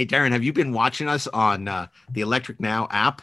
Hey, Darren, have you been watching us on uh, the Electric Now app?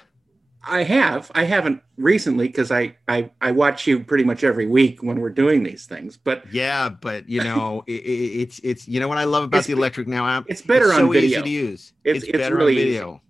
I have. I haven't recently because I, I I watch you pretty much every week when we're doing these things. But yeah, but you know, it, it's it's you know what I love about the Electric Now app. It's better it's on so video. easy to use. It's, It's, better really on video.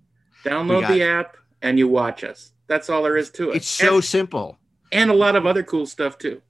Easy. Download the app and you watch us. That's all there is to it. It's so and, simple. and a lot of other cool stuff too.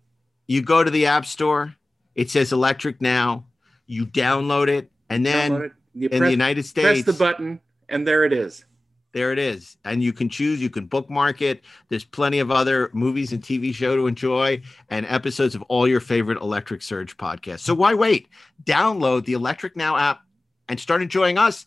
You go to the app store. It says Electric Now. You download it, and then you in press, the United States, press the button, and there it is. there it is, and you can choose. You can bookmark it. There's plenty of other movies and TV show to enjoy, and episodes of all your favorite Electric Surge podcasts. So why wait? Download the Electric Now app and start enjoying us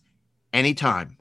anytime.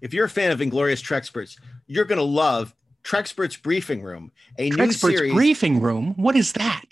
If you're a fan of Inglorious Treksperts, you're going to love Treksperts Briefing Room, a new series. briefing room. What is that?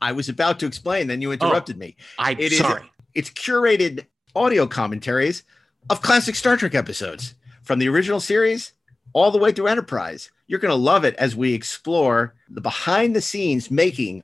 I was about to explain, then you interrupted oh, me. I'm It is- sorry. It's curated audio commentaries of classic Star Trek episodes from the original series all the way through Enterprise. You're going to love it as we explore the behind the scenes making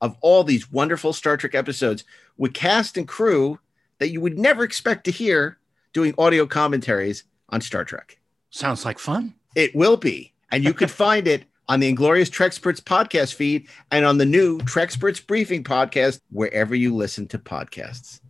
of all these wonderful Star Trek episodes with cast and crew that you would never expect to hear doing audio commentaries on Star Trek. Sounds like fun. It will be. And you can find it on the Inglorious Treksperts podcast feed and on the new Treksperts Briefing podcast, wherever you listen to podcasts.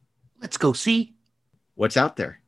Let's go see. What's out there?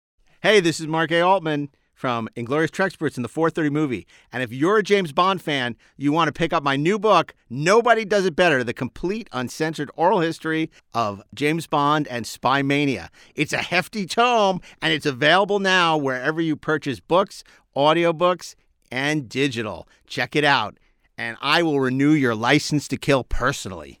Hey, this is Mark A. Altman from Inglorious Treksperts in the 430 movie. And if you're a James Bond fan, you want to pick up my new book, Nobody Does It Better The Complete Uncensored Oral History of James Bond and Spy Mania. It's a hefty tome, and it's available now wherever you purchase books, audiobooks, and digital. Check it out, and I will renew your license to kill personally.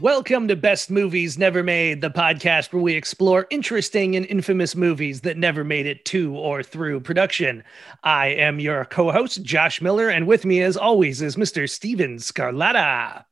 Welcome to Best Movies Never Made, the podcast where we explore interesting and infamous movies that never made it to or through production. I am your co host, Josh Miller, and with me, as always, is Mr. Steven Scarlatta.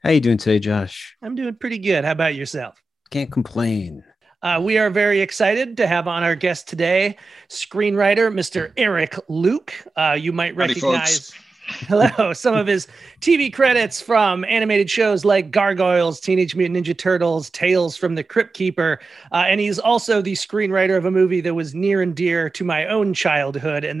How you doing today, Josh? I'm doing pretty good. How about yourself? Can't complain. Uh, we are very excited to have on our guest today, screenwriter Mr. Eric Luke. Uh, you might Howdy, recognize. Hello, some of his TV credits from animated shows like Gargoyles, Teenage Mutant Ninja Turtles, Tales from the Crypt Keeper, uh, and he's also the screenwriter of a movie that was near and dear to my own childhood, and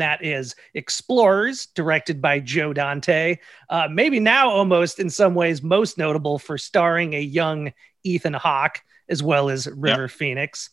that is Explorers, directed by Joe Dante. Uh, maybe now almost in some ways most notable for starring a young Ethan Hawke as well as River Phoenix.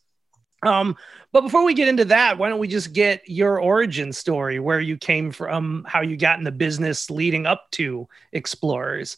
Um, but before we get into that, why don't we just get your origin story, where you came from, how you got in the business leading up to Explorers?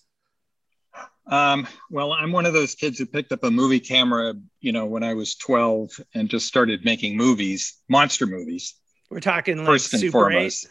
Um, well, I'm one of those kids who picked up a movie camera, you know, when I was 12 and just started making movies, monster movies. We're talking like First and Super foremost.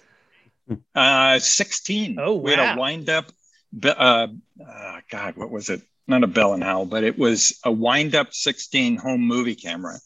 Uh, 16. Oh, wow. We had a wind up, uh, uh, God, what was it? Not a Bell and Howell, but it was a wind up 16 home movie camera.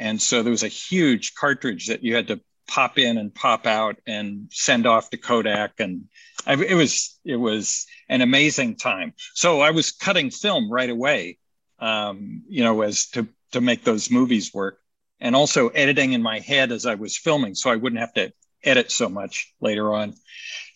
And so there was a huge cartridge that you had to pop in and pop out and send off to Kodak. And I, it was, it was an amazing time. So I was cutting film right away, um, you know, as to, to make those movies work and also editing in my head as I was filming. So I wouldn't have to edit so much later on.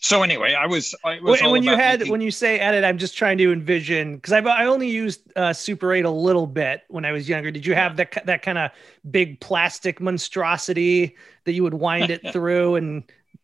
So anyway, I was, I was When, when you had, making- when you say edit, I'm just trying to envision because I've I only used uh, Super 8 a little bit when I was younger. Did you have that that kind of big plastic monstrosity that you would wind it through and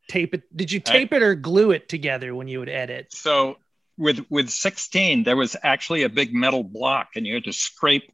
tape it? Did you I- tape it or glue it together when you would edit? so with with 16 there was actually a big metal block and you had to scrape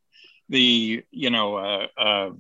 the you know uh, uh,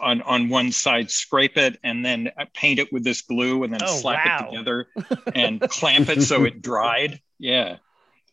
on on one side scrape it and then paint it with this glue and then Oh, slap wow. it together and clamp it so it dried yeah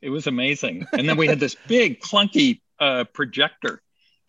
it was amazing and then we had this big clunky uh, projector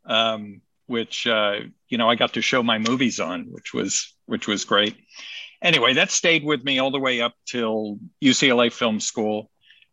um, which uh, you know i got to show my movies on which was which was great anyway that stayed with me all the way up till ucla film school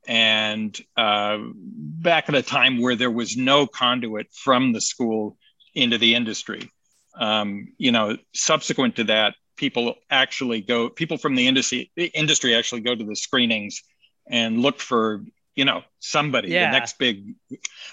and uh, back at a time where there was no conduit from the school into the industry. Um, you know, subsequent to that, people actually go, people from the industry, industry actually go to the screenings and look for, you know, somebody, Yeah. the next big.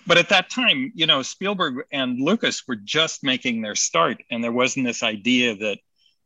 But at that time, you know, Spielberg and Lucas were just making their start, and there wasn't this idea that,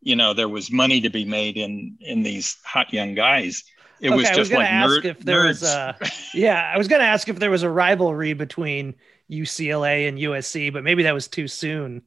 you know, there was money to be made in in these hot young guys. It was okay, was just gonna like ask nerd, if there was a yeah, I was gonna ask if there was a rivalry between UCLA and USC, but maybe that was too soon.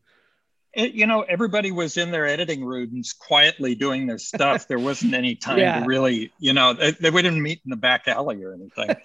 It, you know, everybody was in their editing rooms quietly doing their stuff. There wasn't any time Yeah. to really, you know, they, they wouldn't meet in the back alley or anything.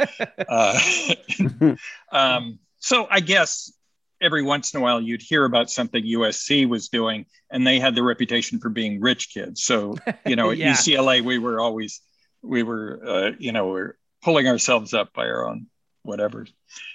uh, um, so I guess every once in a while you'd hear about something USC was doing, and they had the reputation for being rich kids. So you know, at Yeah. UCLA we were always we were uh, you know we're pulling ourselves up by our own whatever.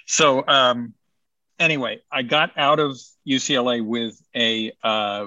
So um, anyway, I got out of UCLA with a uh,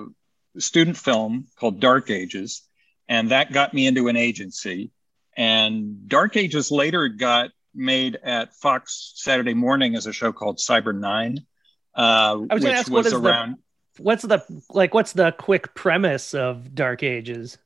student film called Dark Ages, and that got me into an agency. And Dark Ages later got made at Fox Saturday Morning as a show called Cyber Nine, uh, I was which ask, what was is the- What's the like? What's the quick premise of Dark Ages?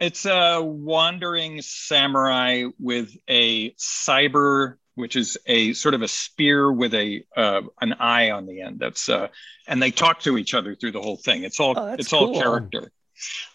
It's a wandering samurai with a cyber, which is a sort of a spear with a uh, an eye on the end. That's uh, and they talk to each other through the whole thing. It's all Oh, it's all character.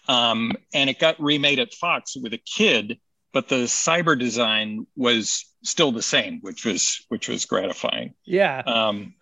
Um, and it got remade at Fox with a kid, but the cyber design was still the same, which was which was gratifying. Yeah, Um,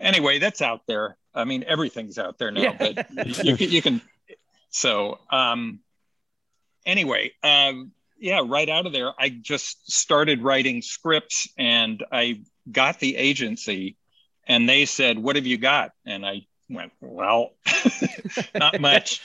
anyway, that's out there. I mean, everything's out there now, Yeah. but you, can- you can. So, um, anyway, um, yeah, right out of there, I just started writing scripts, and I got the agency, and they said, "What have you got?" And I went, "Well, not much."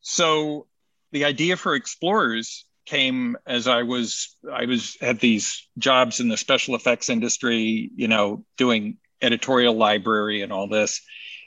so, the idea for Explorers came as I was I was had these jobs in the special effects industry, you know, doing editorial library and all this.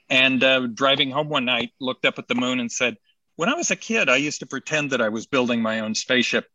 And uh, driving home one night, looked up at the moon and said, "When I was a kid, I used to pretend that I was building my own spaceship."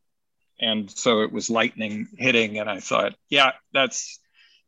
And so it was lightning hitting, and I thought, "Yeah, that's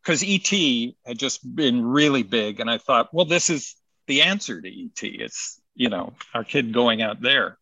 because ET had just been really big." And I thought, "Well, this is the answer to ET. It's you know our kid going out there."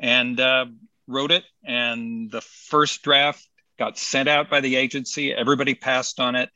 And uh, wrote it, and the first draft got sent out by the agency. Everybody passed on it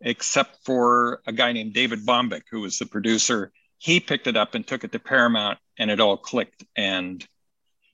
except for a guy named David Bombyk, who was the producer. He picked it up and took it to Paramount, and it all clicked. And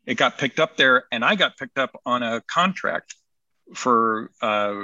it got picked up there, and I got picked up on a contract for, uh,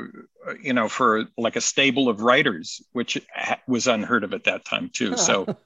you know, for like a stable of writers, which ha- was unheard of at that time too. So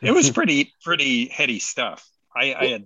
it was pretty, pretty heady stuff. I, I had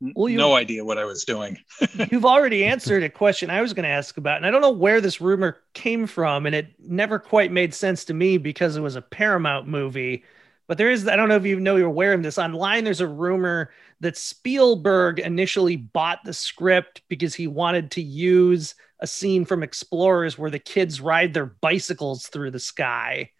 Well, no idea what I was doing. You've already answered a question I was going to ask about, and I don't know where this rumor came from, and it never quite made sense to me because it was a Paramount movie. But there is, I don't know if you know you're aware of this. Online, there's a rumor that Spielberg initially bought the script because he wanted to use a scene from Explorers where the kids ride their bicycles through the sky.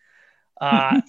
Uh,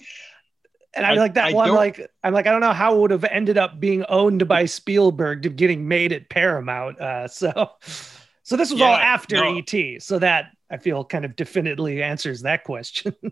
and I'm I- like that I one, don't- like I'm like I don't know how it would have ended up being owned by Spielberg to getting made at Paramount. Uh, so, so this was all after no. ET. So that I feel kind of definitively answers that question.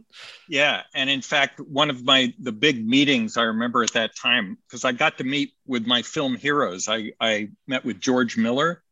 Yeah, and in fact, one of my the big meetings I remember at that time because I got to meet with my film heroes. I I met with George Miller,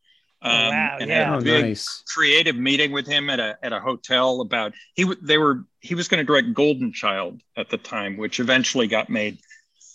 um, Oh, wow, and yeah. had Oh, a big nice. creative meeting with him at a at a hotel about he they were he was going to direct Golden Child at the time, which eventually got made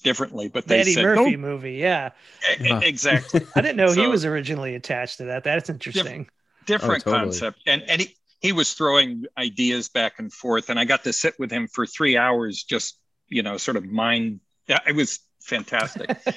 differently. But The they Eddie said Murphy "No, he yeah. e- exactly I didn't know he was originally attached to that. That's interesting. different Oh, totally. concept and and he, he was throwing ideas back and forth and i got to sit with him for three hours just you know sort of mind it was fantastic.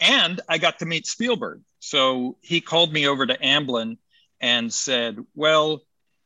And i got to meet spielberg. So he called me over to amblin and said well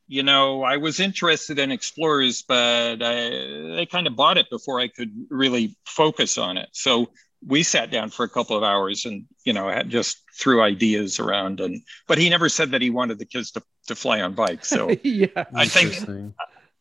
you know i was interested in explorers but I, they kind of bought it before i could really focus on it. So we sat down for a couple of hours and you know had just threw ideas around and but he never said that he wanted the kids to, to fly on bikes so yeah. I think- Interesting.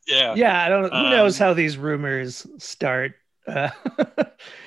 yeah Yeah. I don't know. Who knows Um, how these rumors start? Uh,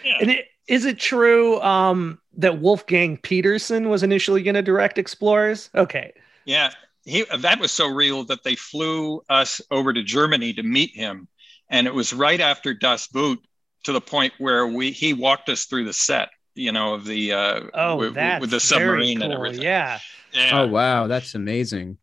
Yeah. And it, is it true um, that Wolfgang Petersen was initially going to direct Explorers? Okay. Yeah, he that was so real that they flew us over to Germany to meet him, and it was right after Das Boot to the point where we he walked us through the set, you know, of the uh, Oh, with, that's with the very submarine and everything. Yeah. Yeah. Oh wow, that's amazing.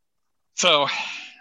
So,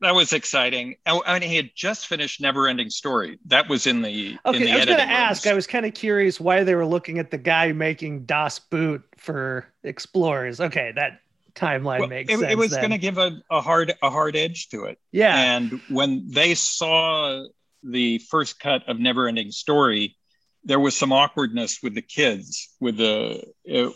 that was exciting. Oh, and he had just finished Never Ending Story. That was in the. Okay, in the I was going to ask. rooms. I was kind of curious why they were looking at the guy making Das Boot for Explorers. Okay, that timeline Well, makes it, sense. it was then. going to give a, a hard a hard edge to it. yeah. And when they saw the first cut of Never Ending Story, there was some awkwardness with the kids, with the uh,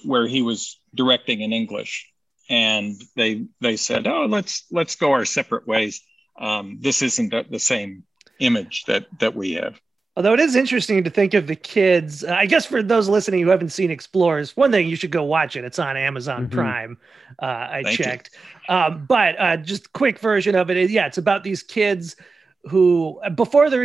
where he was directing in English, and they they said, "Oh, let's let's go our separate ways. Um, this isn't the, the same image that that we have." Although it is interesting to think of the kids, uh, I guess for those listening who haven't seen Explorers, one thing you should go watch it. It's on Amazon Mhm. Prime. Uh, I Thank checked, um, but uh, just quick version of it. is- Yeah, it's about these kids who, before they're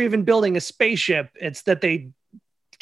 even building a spaceship, it's that they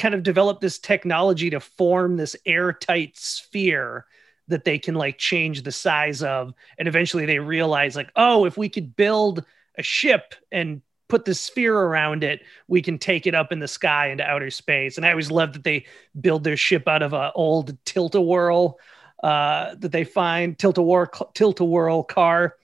kind of develop this technology to form this airtight sphere that they can like change the size of, and eventually they realize like, oh, if we could build a ship and put the sphere around it we can take it up in the sky into outer space. And I always love that they build their ship out of an old tilt-a-whirl uh, that they find tilt-a-whirl tilt-a-whirl car.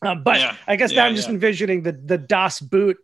Um, but Yeah. I guess now I'm just yeah. envisioning the the Das Boot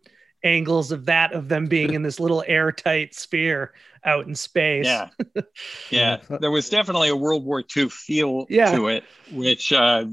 angles of that of them being in this little airtight sphere out in space. Yeah, yeah. There was definitely a World War II feel Yeah. to it, which uh,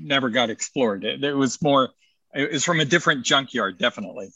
never got explored. It, it was more. It was from a different junkyard, definitely,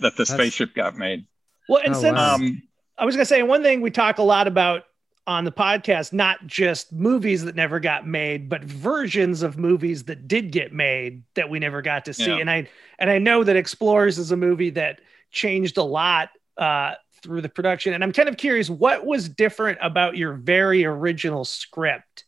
that the That's- spaceship got made. Well, and Oh, since wow. Um, I was gonna say one thing we talk a lot about on the podcast, not just movies that never got made, but versions of movies that did get made that we never got to see. Yeah. And I and I know that Explorers is a movie that changed a lot uh, through the production. And I'm kind of curious, what was different about your very original script,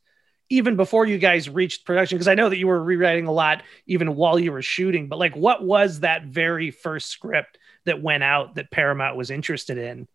even before you guys reached production? Because I know that you were rewriting a lot even while you were shooting. But like, what was that very first script that went out that Paramount was interested in?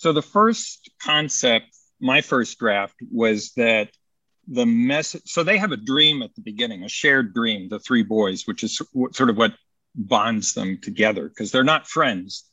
So the first concept, my first draft, was that the message. So they have a dream at the beginning, a shared dream, the three boys, which is sort of what bonds them together because they're not friends.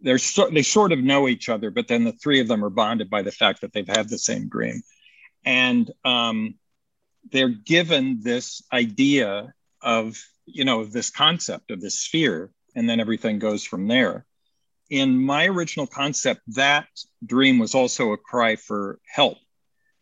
They're so, they sort of know each other, but then the three of them are bonded by the fact that they've had the same dream, and um, they're given this idea of you know this concept of this sphere, and then everything goes from there in my original concept, that dream was also a cry for help.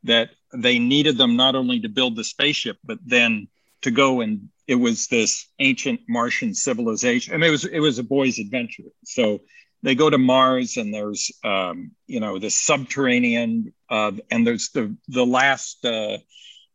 That they needed them not only to build the spaceship, but then to go and it was this ancient Martian civilization. I mean, it was it was a boy's adventure. So they go to Mars, and there's um, you know this subterranean, uh, and there's the the last. Uh,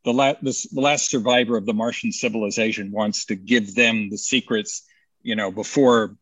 the, la- this, the last survivor of the Martian civilization wants to give them the secrets, you know, before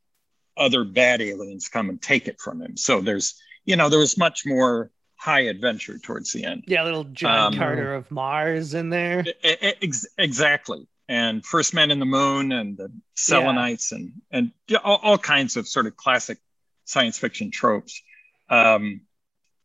other bad aliens come and take it from him. So there's, you know, there was much more high adventure towards the end. Yeah, little John Um, Carter of Mars in there. Ex- exactly. And First Men in the Moon and the Selenites and and all, all kinds of sort of classic science fiction tropes. Um,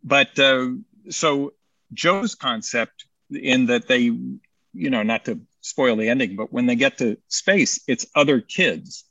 but uh, so Joe's concept in that they, you know, not to spoil the ending, but when they get to space, it's other kids,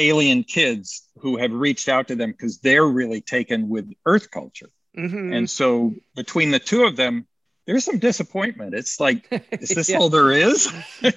alien kids who have reached out to them because they're really taken with Earth culture. Mhm. And so between the two of them, there's some disappointment. It's like, is this Yeah. all there is?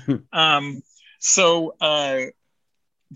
um, so uh,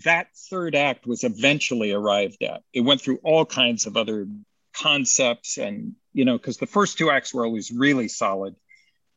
that third act was eventually arrived at. It went through all kinds of other concepts, and you know, because the first two acts were always really solid,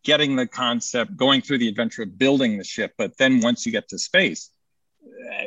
getting the concept, going through the adventure of building the ship. But then once you get to space,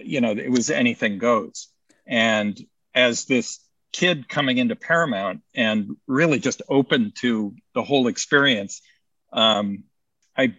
you know, it was anything goes. And as this kid coming into Paramount and really just open to the whole experience, um, I,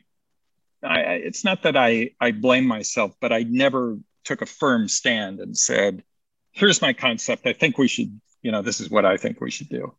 I, it's not that I, I blame myself, but I never took a firm stand and said, "Here's my concept. I think we should, you know, this is what I think we should do."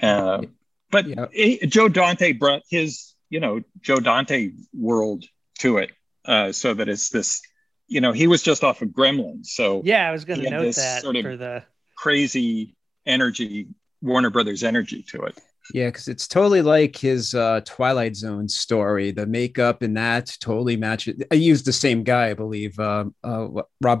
Uh, but Yeah. he- Joe Dante brought his, you know, Joe Dante world to it, uh, so that it's this, you know, he was just off of Gremlins, so Yeah, I was going to note this that sort of- for the. crazy energy, Warner Brothers energy to it. Yeah, because it's totally like his uh, Twilight Zone story. The makeup and that totally matches. I used the same guy, I believe, uh, uh, Rob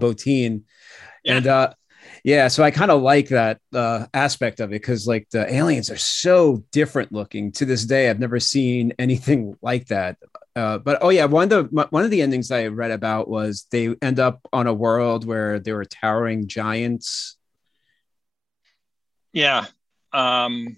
Bottin. Yeah. And uh, yeah, so I kind of like that uh, aspect of it because like the aliens are so different looking. To this day, I've never seen anything like that. Uh, but oh yeah, one of the one of the endings I read about was they end up on a world where there were towering giants. Yeah. Um,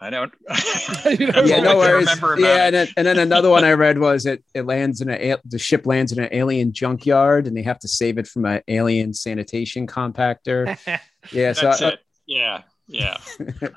I don't. Yeah, no worries. Yeah, and then, and then another one I read was it it lands in a the ship lands in an alien junkyard and they have to save it from an alien sanitation compactor. Yeah, so That's uh, it. Yeah, yeah.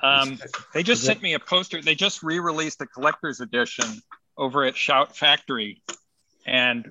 Um, they just sent me a poster. They just re-released the collector's edition over at Shout Factory, and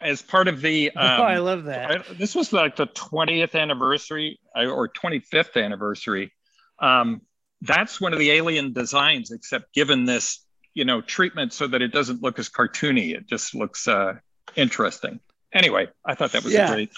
as part of the, oh, I um, love that. I- this was like the 20th anniversary or 25th anniversary. Um, that's one of the alien designs, except given this, you know, treatment so that it doesn't look as cartoony. It just looks uh, interesting. Anyway, I thought that was Yeah. great.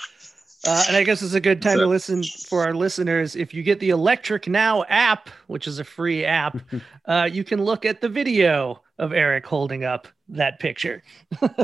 Uh, and I guess it's a good time So- to listen for our listeners. If you get the Electric Now app, which is a free app, uh, you can look at the video of Eric holding up that picture. Oh,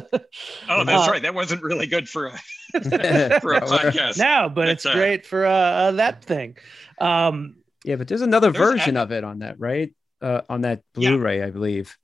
that's Uh, right. That wasn't really good for a for a podcast. no, but it's That's, uh, great for uh, uh, that thing. Um, yeah, but there's another There's version of it on that, right? Uh, on that Yeah. Blu-ray, I believe.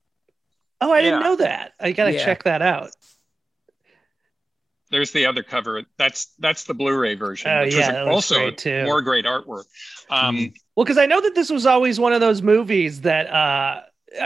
oh, I didn't know that. I gotta Yeah. check that out. There's the other cover. That's that's the Blu-ray version, Oh, which yeah, was also great, too. more great artwork. Um, Well, because I know that this was always one of those movies that, uh,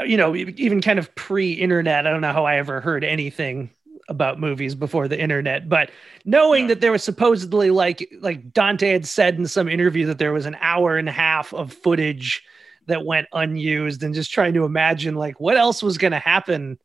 you know, even kind of pre-internet. I don't know how I ever heard anything about movies before the internet, but knowing Yeah. that there was supposedly like like Dante had said in some interview that there was an hour and a half of footage that went unused, and just trying to imagine like what else was going to happen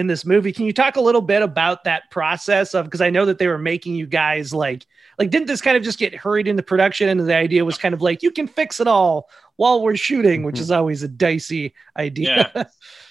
in this movie. Can you talk a little bit about that process of because I know that they were making you guys like like didn't this kind of just get hurried into production and the idea was kind of like you can fix it all while we're shooting, which is always a dicey idea. Yeah.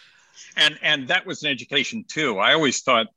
and and that was an education too. I always thought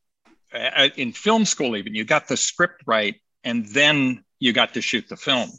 uh, in film school even you got the script right, and then you got to shoot the film.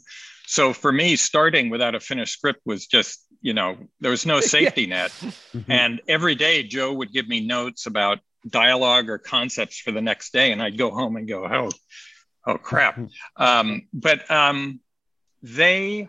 So for me, starting without a finished script was just you know there was no safety net. Mhm. And every day, Joe would give me notes about dialogue or concepts for the next day, and I'd go home and go, "Oh, oh crap!" Um, but um, they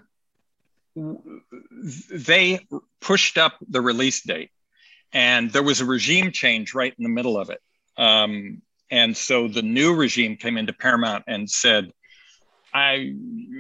they pushed up the release date, and there was a regime change right in the middle of it. Um, and so the new regime came into Paramount and said, I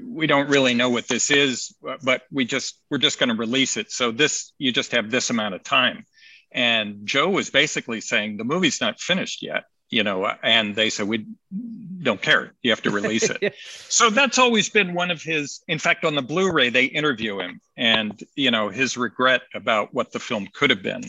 we don't really know what this is, but we just we're just going to release it. So this you just have this amount of time. And Joe was basically saying the movie's not finished yet, you know, and they said we don't care. You have to release it. so that's always been one of his in fact on the Blu-ray they interview him and you know his regret about what the film could have been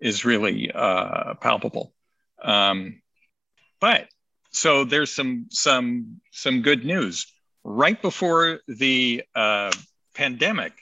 is really uh, palpable. Um, but so there's some some some good news right before the uh, pandemic,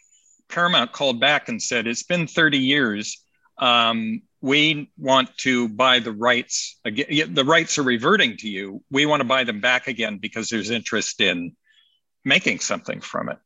Paramount called back and said, It's been 30 years. Um, we want to buy the rights again. The rights are reverting to you. We want to buy them back again because there's interest in making something from it.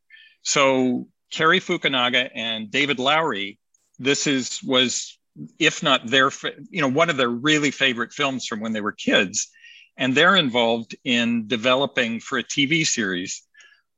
So Cary Fukunaga and David Lowery, this is was if not their you know one of their really favorite films from when they were kids and they're involved in developing for a TV series.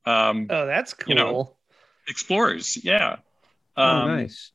Um, oh, that's cool. You know, Explorers, yeah. oh, Um, nice.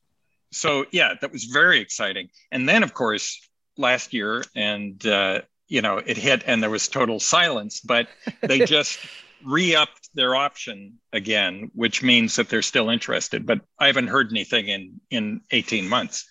So yeah, that was very exciting. And then, of course, last year, and uh, you know, it hit, and there was total silence. But they just re-upped their option again, which means that they're still interested. But I haven't heard anything in in 18 months.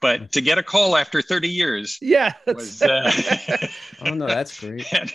But to get a call after 30 years yeah. was uh, Oh no, that's great. and,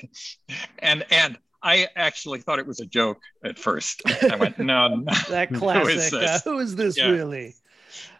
and and I actually thought it was a joke at first. I went, no, no. that Who is classic. uh, who is this Yeah. really?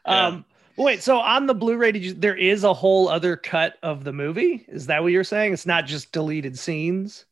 Yeah. Um, wait, so on the Blu-ray, did you, there is a whole other cut of the movie? Is that what you're saying? It's not just deleted scenes.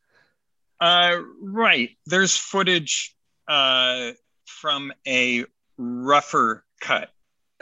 Uh, right. There's footage uh, from a rougher cut,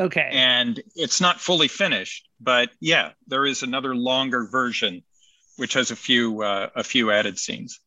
Okay. and it's not fully finished. But yeah, there is another longer version, which has a few uh, a few added scenes.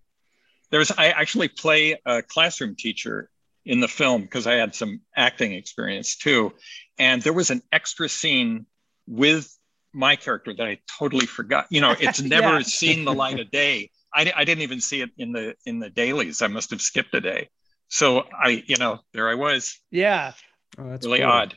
There's I actually play a classroom teacher in the film because I had some acting experience too, and there was an extra scene with my character that I totally forgot. You know, it's never Yeah. seen the light of day. I, I didn't even see it in the in the dailies. I must have skipped a day. So I, you know, there I was. Oh, yeah. that's Really cool. odd.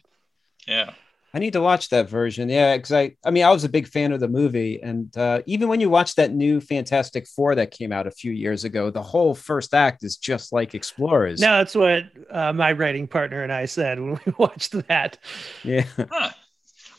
Yeah. I need to watch that version. Yeah, because I, I mean, I was a big fan of the movie, and uh, even when you watch that new Fantastic Four that came out a few years ago, the whole first act is just like Explorers. No, that's what uh, my writing partner and I said when we watched that. Yeah. Huh.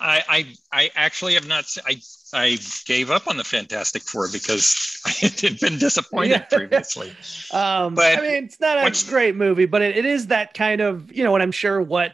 I, I I actually have not. I I gave up on the Fantastic Four because I had been disappointed Yeah. previously. Um, But I mean, it's not a what's- great movie, but it, it is that kind of, you know, and I'm sure what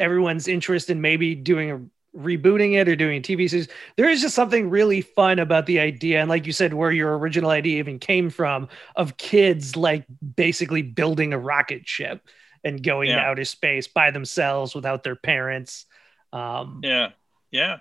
everyone's interest in maybe doing a rebooting it or doing a TV series. There is just something really fun about the idea, and like you said, where your original idea even came from, of kids like basically building a rocket ship and going to Yeah. outer space by themselves without their parents. Um, Yeah, yeah,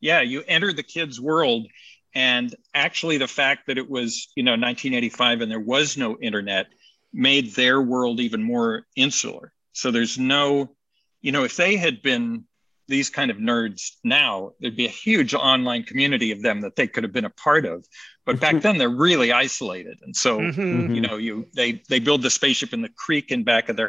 yeah. You enter the kids' world, and actually, the fact that it was you know 1985 and there was no internet made their world even more insular. So there's no, you know, if they had been these kind of nerds now, there'd be a huge online community of them that they could have been a part of. But back then, they're really isolated, and so mhm. you know you they they build the spaceship in the creek in back of their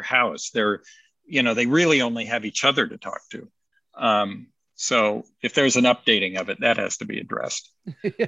house. They're you know they really only have each other to talk to. Um, so if there's an updating of it that has to be addressed.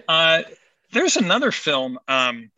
Uh, there's another film um,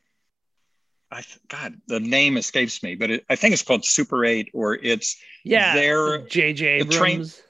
I th- God, the name escapes me, but it, I think it's called Super Eight, or it's Yeah, There- JJ the train- Abrams.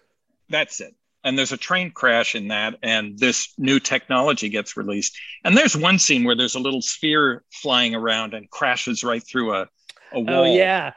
that's it. And there's a train crash in that, and this new technology gets released. And there's one scene where there's a little sphere flying around and crashes right through a, a oh, wall. Oh yeah,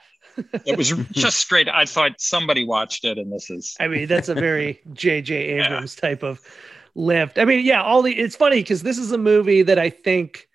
it was just straight. I thought somebody watched it, and this is I mean, that's a very J.J. Abrams type of lift. I mean, yeah, all the it's funny because this is a movie that I think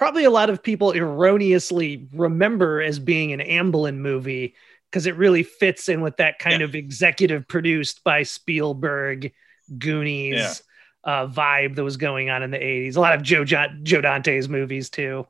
probably a lot of people erroneously remember as being an Amblin movie because it really fits in with that kind Yeah. of executive produced by Spielberg, Goonies uh, vibe that was going on in the 80s. A lot of Joe, John, Joe Dante's movies too,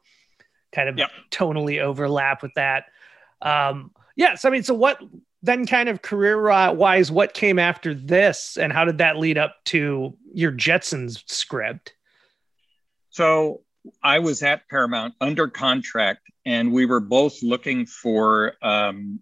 kind of Yep. tonally overlap with that. Um, yes, I mean, so what then kind of career wise, what came after this and how did that lead up to your Jetsons script? So I was at Paramount under contract, and we were both looking for, um,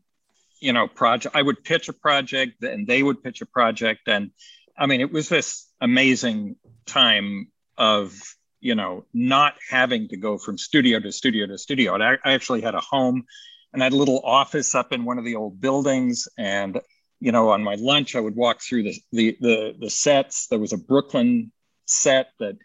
you know, project. I would pitch a project, and they would pitch a project, and I mean, it was this amazing time of you know not having to go from studio to studio to studio. And I, I actually had a home, and I had a little office up in one of the old buildings, and you know, on my lunch, I would walk through the the the, the sets. There was a Brooklyn set that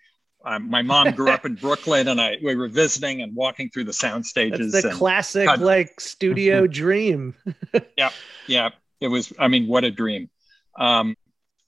um, my mom grew up in Brooklyn, and I we were visiting and walking through the sound stages. That's the and, classic God. like studio dream. yeah, yeah, it was. I mean, what a dream. Um,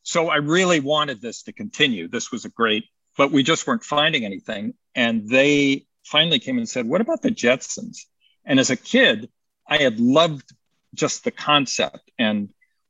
so I really wanted this to continue. This was a great, but we just weren't finding anything. And they finally came and said, "What about the Jetsons?" And as a kid, I had loved just the concept. And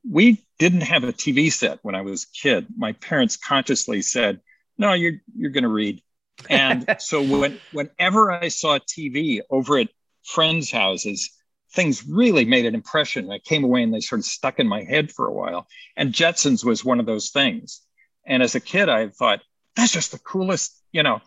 we didn't have a TV set when I was a kid. My parents consciously said, "No, you're you're going to read." And so when whenever I saw TV over at friends' houses, things really made an impression. I came away and they sort of stuck in my head for a while. And Jetsons was one of those things. And as a kid, I thought, that's just the coolest, you know.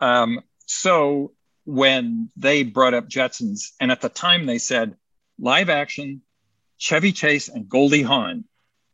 Um, so when they brought up Jetsons, and at the time they said live action, Chevy Chase and Goldie Hawn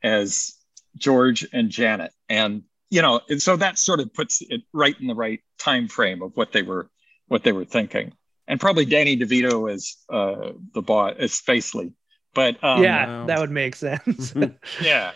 as George and Janet. And you know, and so that sort of puts it right in the right time frame of what they were what they were thinking and probably Danny DeVito as uh, the boss as Spacely. But um, yeah, wow. that would make sense. yeah.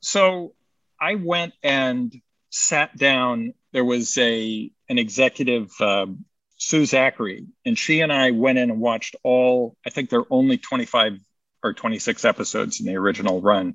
So I went and sat down. There was a an executive, um, Sue Zachary, and she and I went in and watched all. I think there are only twenty five or twenty six episodes in the original run,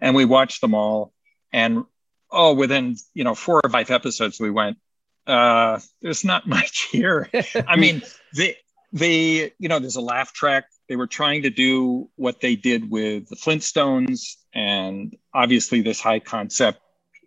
and we watched them all. And oh, within you know four or five episodes, we went. Uh, there's not much here. I mean, the the you know there's a laugh track they were trying to do what they did with the flintstones and obviously this high concept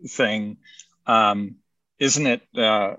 thing um isn't it uh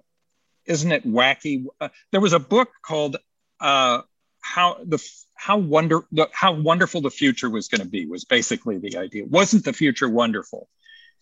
isn't it wacky uh, there was a book called uh how the how wonder the, how wonderful the future was going to be was basically the idea wasn't the future wonderful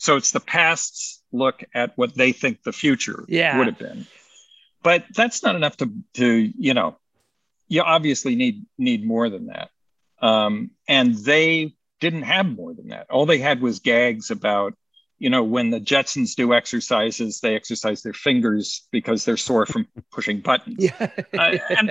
so it's the past's look at what they think the future Yeah. would have been but that's not enough to to you know you obviously need need more than that um, and they didn't have more than that. All they had was gags about, you know, when the Jetsons do exercises, they exercise their fingers because they're sore from pushing buttons. Yeah. Uh, and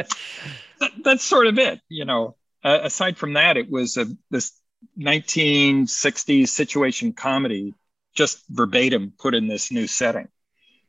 that, that's sort of it, you know. Uh, aside from that, it was a, this 1960s situation comedy, just verbatim put in this new setting.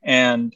And,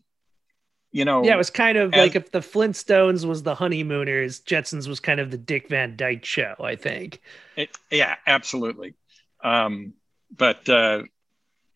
you know, Yeah, it was kind of as- like if the Flintstones was the honeymooners, Jetsons was kind of the Dick Van Dyke show, I think. It, yeah, absolutely. Um, but uh,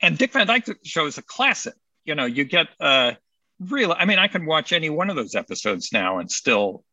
and Dick Van Dyke Show is a classic. You know, you get uh, real. I mean, I can watch any one of those episodes now and still,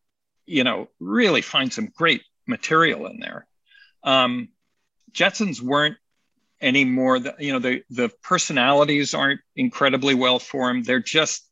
you know, really find some great material in there. Um, Jetsons weren't anymore. The, you know, the the personalities aren't incredibly well formed. They're just.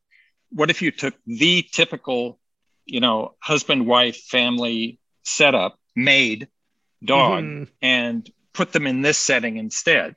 What if you took the typical, you know, husband wife family setup, maid, dog, Mhm. and put them in this setting instead,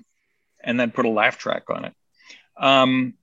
and then put a laugh track on it. Um,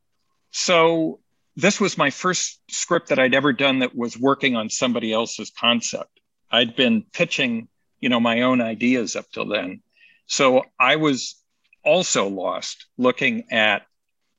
so this was my first script that I'd ever done that was working on somebody else's concept. I'd been pitching, you know, my own ideas up till then. So I was also lost looking at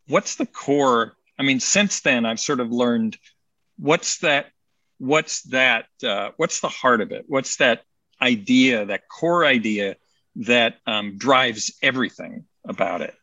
what's the core. I mean, since then I've sort of learned what's that, what's that, uh, what's the heart of it? What's that idea, that core idea that um, drives everything about it.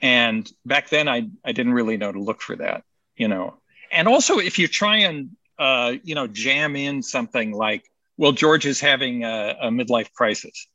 And back then, I I didn't really know to look for that, you know. And also, if you try and uh, you know jam in something like, well, George is having a, a midlife crisis,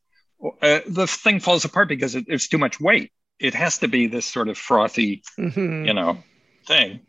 uh, the thing falls apart because it, it's too much weight. It has to be this sort of frothy Mhm. you know thing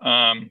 um,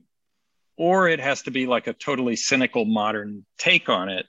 or it has to be like a totally cynical modern take on it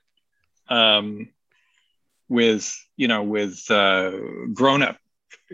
um, with you know with uh, grown-up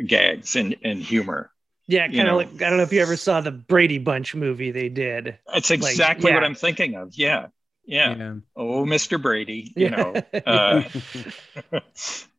gags and, and humor Yeah, kind of like I don't know if you ever saw the Brady Bunch movie they did. it's Like, exactly what i'm thinking of yeah yeah, oh mr brady you know Yeah. uh,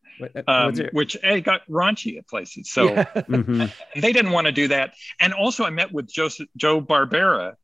um, was which it got raunchy at places so Yeah. Mhm. they didn't want to do that. And also, I met with Joseph, Joe Barbera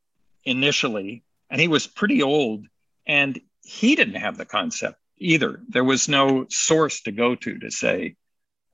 initially, and he was pretty old, and he didn't have the concept either. There was no source to go to to say,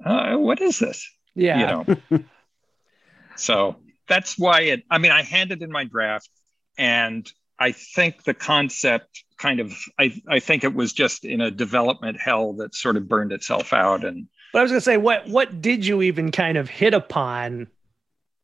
uh, "What is this?" yeah. You know. so that's why it. I mean, I handed in my draft, and I think the concept kind of. I I think it was just in a development hell that sort of burned itself out, and But I was gonna say, what what did you even kind of hit upon,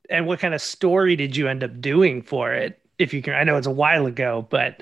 and what kind of story did you end up doing for it? If you can, I know it's a while ago, but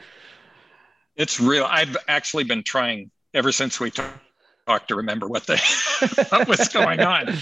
It's real. I've actually been trying ever since we talk- talked to remember what the what was going on.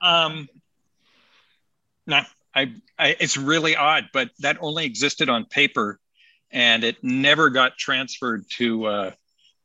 Um, no, I, I, it's really odd, but that only existed on paper, and it never got transferred to uh,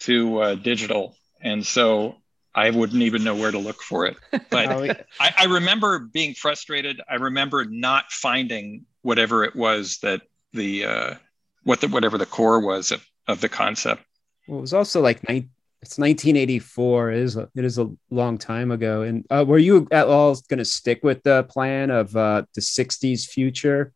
to uh, digital, and so I wouldn't even know where to look for it. But I, I remember being frustrated. I remember not finding whatever it was that the uh, what the whatever the core was of, of the concept. Well, it was also like nine, it's 1984. It is a, it is a long time ago. And uh, were you at all going to stick with the plan of uh, the 60s future,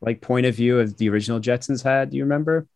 like point of view of the original Jetsons had? Do you remember?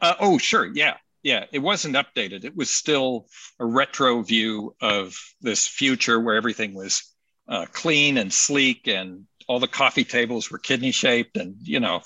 Uh, oh, sure, yeah, yeah. It wasn't updated. It was still a retro view of this future where everything was uh, clean and sleek, and all the coffee tables were kidney shaped, and you know,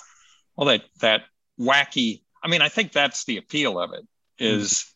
all that that wacky. I mean, I think that's the appeal of it is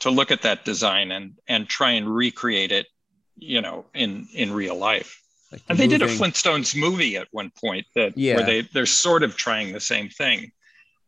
to look at that design and and try and recreate it, you know, in in real life. Like And they did a Flintstones movie at one point that Yeah. where they they're sort of trying the same thing,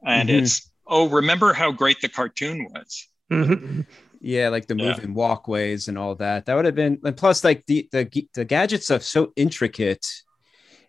and Mhm. it's oh remember how great the cartoon was. Mhm. Yeah, like the Yeah. moving walkways and all that. That would have been, and plus, like the the the gadgets are so intricate,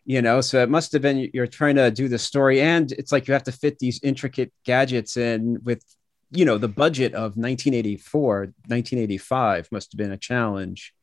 you know. So it must have been you're trying to do the story, and it's like you have to fit these intricate gadgets in with, you know, the budget of 1984, 1985 must have been a challenge.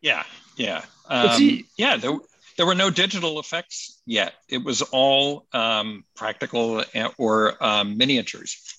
Yeah, yeah, um, see- yeah. There there were no digital effects yet. It was all um, practical or um, miniatures.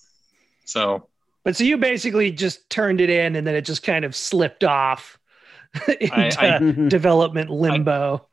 So but so you basically just turned it in, and then it just kind of slipped off into I- Mhm. development limbo.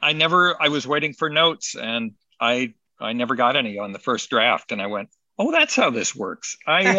I never. I was waiting for notes, and I I never got any on the first draft, and I went, oh, that's how this works. I.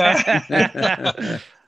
Uh,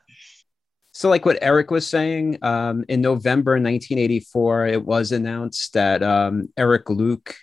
So, like what Eric was saying, um, in November 1984, it was announced that um, Eric Luke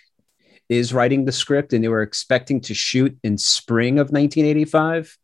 is writing the script, and they were expecting to shoot in spring of 1985.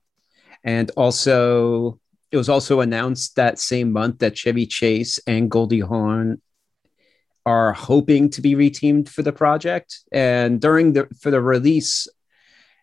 And also, it was also announced that same month that Chevy Chase and Goldie Hawn are hoping to be reteamed for the project. And during the for the release,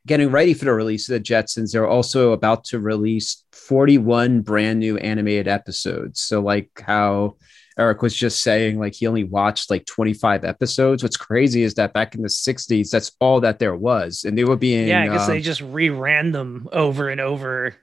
getting ready for the release of the Jetsons, they're also about to release 41 brand new animated episodes. So like how Eric was just saying, like he only watched like 25 episodes. What's crazy is that back in the 60s, that's all that there was. And they were being Yeah, I guess um, they just reran them over and over.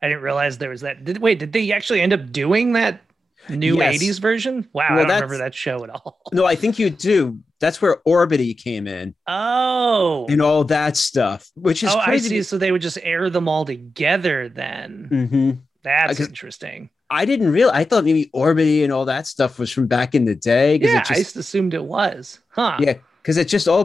I didn't realize there was that. Did, wait, did they actually end up doing that new Yes. 80s version? Wow, Well, I don't remember that show at all. no, I think you do. That's where Orbitty came in Oh, and all that stuff, which is oh, I crazy. see. So they would just air them all together then. Mhm. That's interesting. I didn't realize. I thought maybe Orbitty and all that stuff was from back in the day. Yeah, it I just, just assumed it was. Huh. yeah, because it just all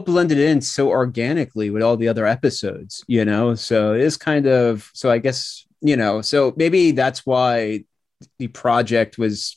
blended in so organically with all the other episodes, you know. So it is kind of. So I guess you know. So maybe that's why the project was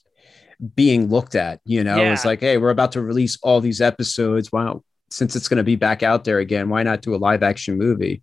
being looked at. You know, it's Yeah. like, hey, we're about to release all these episodes. Why don't since it's going to be back out there again? Why not do a live action movie?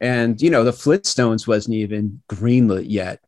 And you know, the Flintstones wasn't even greenlit yet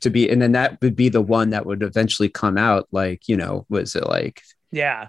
to be, and then that would be the one that would eventually come out. Like, you know, was it like Yeah.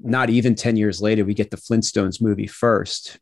not even 10 years later, we get the Flintstones movie first.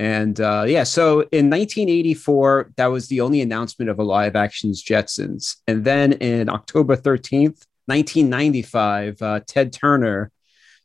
And uh, yeah, so in 1984, that was the only announcement of a live action's Jetsons. And then in October 13th, 1995, uh, Ted Turner,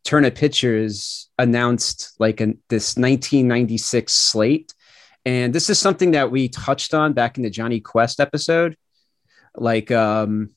Turner Pictures announced like an, this 1996 slate. And this is something that we touched on back in the Jonny Quest episode. Like, um,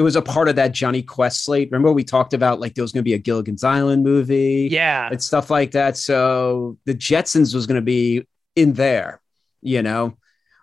it was a part of that Jonny Quest slate. Remember we talked about like there was going to be a Gilligan's Island movie Yeah. and stuff like that. So the Jetsons was going to be in there, you know,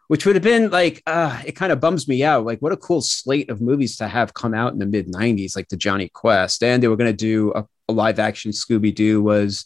which would have been like, uh, it kind of bums me out. Like, what a cool slate of movies to have come out in the mid 90s, like the Jonny Quest. And they were going to do a, a live action Scooby Doo was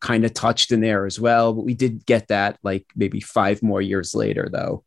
kind of touched in there as well. But we did get that like maybe five more years later, though.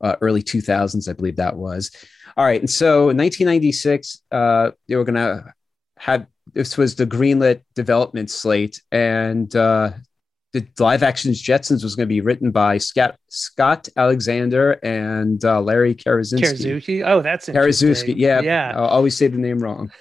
Uh, early 2000s, I believe that was. All right. And so in 1996, uh, they were going to have this was the greenlit development slate, and uh, the live actions Jetsons was going to be written by Scott, Scott Alexander and uh, Larry Karazinski. Karazuki. Oh, that's Karazuski, interesting. yeah, Yeah. I'll always say the name wrong.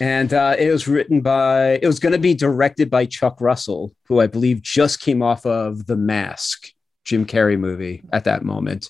And uh, it was written by, it was going to be directed by Chuck Russell, who I believe just came off of The Mask, Jim Carrey movie at that moment.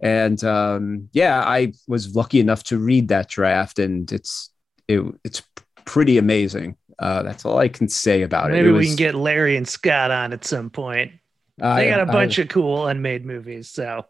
And um, yeah, I was lucky enough to read that draft, and it's it, it's pretty amazing. Uh, that's all I can say about it. Maybe we was- can get Larry and Scott on at some point. I- They got a bunch of cool unmade movies. So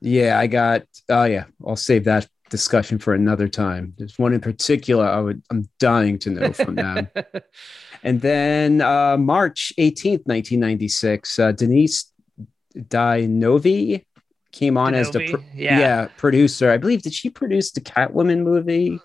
Yeah, I got. Oh yeah, I'll save that discussion for another time. There's one in particular I would. I'm dying to know from them. And then uh, March 18th, 1996, uh, Denise Di Novi came on as the pro- yeah. producer. I believe did she produce the Catwoman movie?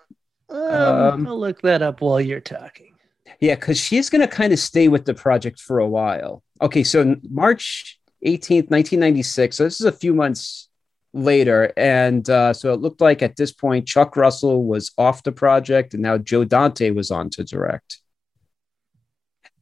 um, Um, I'll look that up while you're talking. Yeah, because she's going to kind of stay with the project for a while. Okay, so March 18th, 1996. So this is a few months later. And uh, so it looked like at this point, Chuck Russell was off the project and now Joe Dante was on to direct.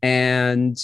And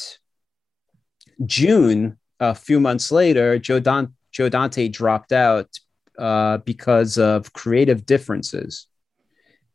June, a few months later, Joe, Don- Joe Dante dropped out uh, because of creative differences.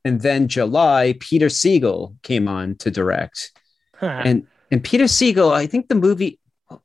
And then July, Peter Segal came on to direct. Huh. And and Peter Segal, I think the movie,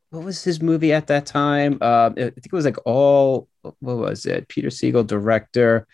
what was his movie at that time? Uh, I think it was like all, what was it? Peter Segal, director.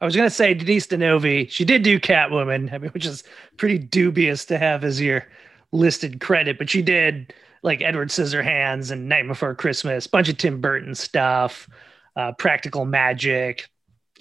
I was gonna say Denise Di Novi. She did do Catwoman, I mean, which is pretty dubious to have as your listed credit, but she did like Edward Scissorhands and Night Before Christmas, bunch of Tim Burton stuff, uh, Practical Magic,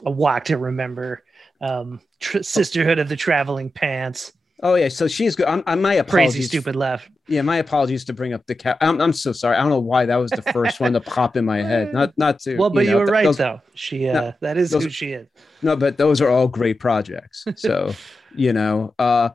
A Walk to Remember, um, tr- Sisterhood of the Traveling Pants, Oh yeah, so she's good. I'm, I'm my Crazy apologies. Stupid Left. Yeah, my apologies to bring up the cat. I'm, I'm so sorry. I don't know why that was the first one to pop in my head. Not not to. Well, but you, know, were th- right those- though. She uh, No, that is those- who she is. No, but those are all great projects. So, you know, uh,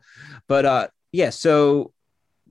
but uh, yeah, so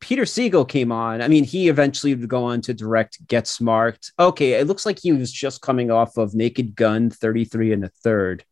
Peter Segal came on. I mean, he eventually would go on to direct Get Smart. Okay, it looks like he was just coming off of Naked Gun 33 and a third.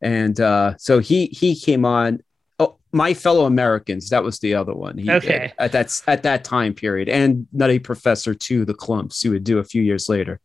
And uh, so he he came on. Oh, My Fellow Americans, that was the other one. He Okay. at that at that time period, and Nutty Professor 2, The Klumps, he would do a few years later.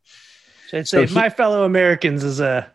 So I'd So say he- My Fellow Americans is a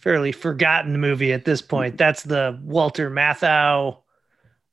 fairly forgotten movie at this point. That's the Walter Matthau,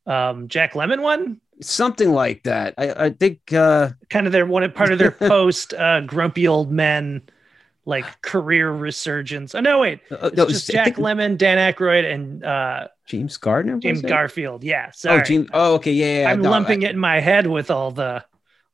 um, Jack Lemmon one. Something like that. I, I think uh, Kind of their one part of their post uh, grumpy old men like career resurgence. Oh no, wait, uh, no, just Jack think Lemmon, Dan Aykroyd, and uh, James Gardner. James? Garfield. Yeah, Oh. James. Oh, okay. Yeah, yeah. I'm no, lumping I- it in my head with all the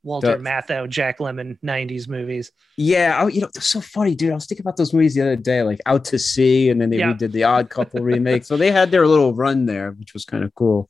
Walter The- Matthau, Jack Lemmon '90s movies. Yeah, I, you know, it's so funny, dude. I was thinking about those movies the other day, like Out to Sea, and then they Yeah. redid the Odd Couple remake. So they had their little run there, which was kind of cool.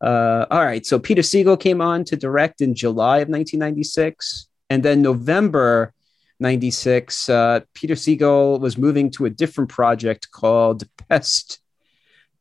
Uh, all right, so Peter Segal came on to direct in July of 1996, and then November 96, uh, Peter Segal was moving to a different project called Pest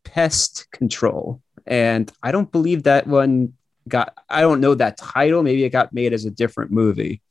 Pest Control, and I don't believe that one got. I don't know that title. Maybe it got made as a different movie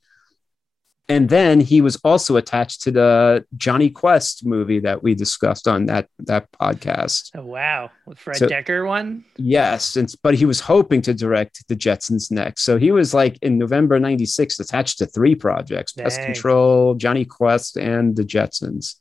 and then he was also attached to the Jonny Quest movie that we discussed on that that podcast. Oh wow, with Fred So- Dekker one. Yes, and but he was hoping to direct the Jetsons next. So he was like in November '96 attached to three projects: Pest Control, Jonny Quest, and the Jetsons.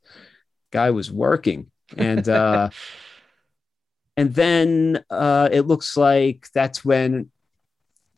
Guy was working, and uh, and then uh, it looks like that's when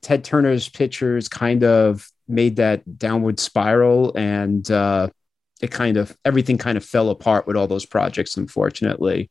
Ted Turner's pictures kind of made that downward spiral, and uh, it kind of everything kind of fell apart with all those projects, unfortunately.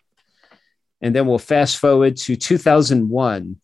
And then we'll fast forward to 2001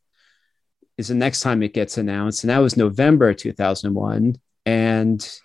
is the next time it gets announced, and that was November 2001. And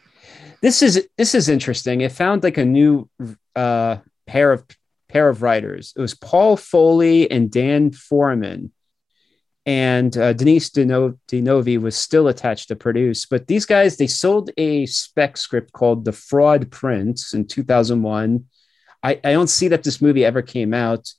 this is this is interesting. It found like a new uh, pair of pair of writers. It was Paul Foley and Dan Foreman, and uh, Denise Deno- Di Novi was still attached to produce. But these guys they sold a spec script called The Fraud Prince in 2001. I, I don't see that this movie ever came out.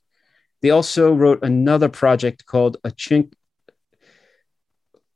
They also wrote another project called A Chink.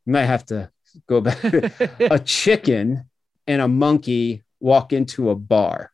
You might have to go back. a chicken and a monkey walk into a bar.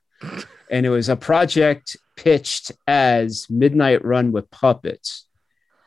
And it was a project pitched as Midnight Run with puppets.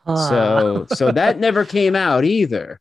So ah. so that never came out either.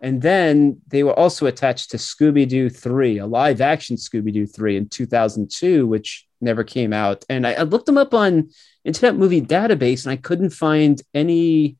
And then they were also attached to Scooby Doo 3, a live action Scooby Doo 3 in 2002, which never came out. And I, I looked them up on Internet Movie Database and I couldn't find any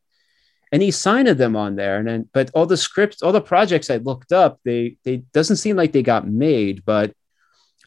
any sign of them on there. And then, but all the scripts, all the projects I looked up, they they doesn't seem like they got made, but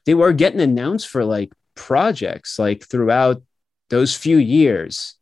they were getting announced for like projects like throughout those few years.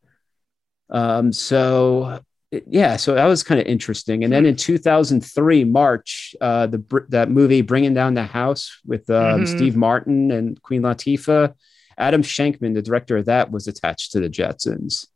Um, so yeah, so that was kind of interesting. And then in 2003, March, uh, the that movie Bringing Down the House with um, Mhm. Steve Martin and Queen Latifah, Adam Shankman, the director of that, was attached to the Jetsons.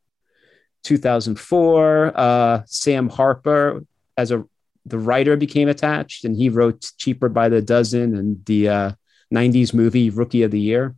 2004, uh, Sam Harper as a the writer became attached, and he wrote Cheaper by the Dozen and the uh, 90s movie Rookie of the Year.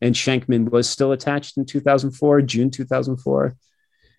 And Shankman was still attached in 2004, June 2004.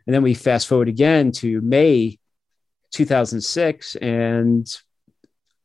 And then we fast forward again to May 2006, and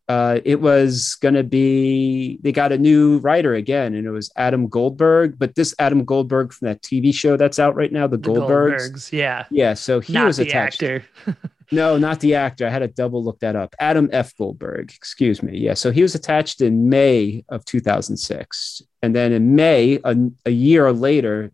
uh, it was going to be, they got a new writer again, and it was Adam Goldberg. But this Adam Goldberg from that TV show that's out right now, The, the Goldbergs. Goldbergs. Yeah, Yeah, so he not was the attached. actor. No, not the actor. I had to double look that up. Adam F. Goldberg, excuse me. Yeah, so he was attached in May of 2006. And then in May, a, a year later,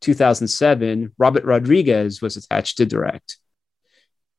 2007, Robert Rodriguez was attached to direct.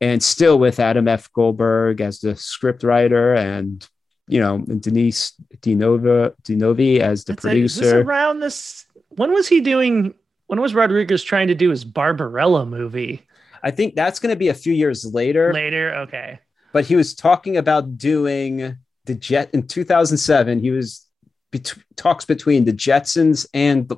And still with Adam F. Goldberg as the script writer and, you know, Denise DeNova, Di Novi as the That's it. Is this producer. around this. When was he doing? When was Rodriguez trying to do his Barbarella movie? I think that's going to be a few years later. Later, okay. but he was talking about doing the jet in 2007 he was bet- talks between the jetsons and the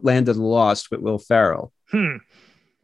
land of the lost with will ferrell Hmm.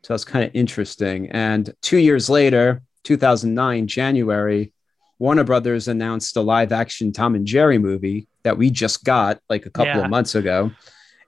so it's kind of interesting and two years later 2009 january warner brothers announced a live action tom and jerry movie that we just got like a couple Yeah. of months ago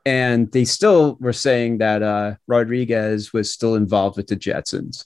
and they still were saying that uh, rodriguez was still involved with the jetsons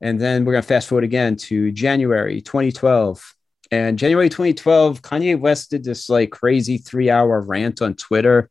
And then we're going to fast forward again to January 2012. And January 2012, Kanye West did this like crazy three hour rant on Twitter.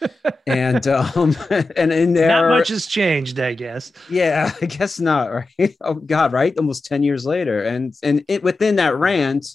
and um and in there Not much has changed, I guess. yeah, I guess not, right? Oh God, right? Almost 10 years later. And and it within that rant,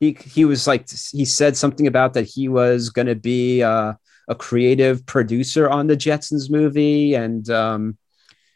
he he was like he said something about that he was gonna be uh, a creative producer on the Jetsons movie. And um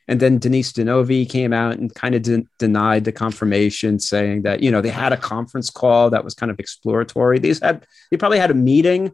and then Denise Di Novi came out and kind of de- denied the confirmation, saying that you know they had a conference call that was kind of exploratory. These had they probably had a meeting,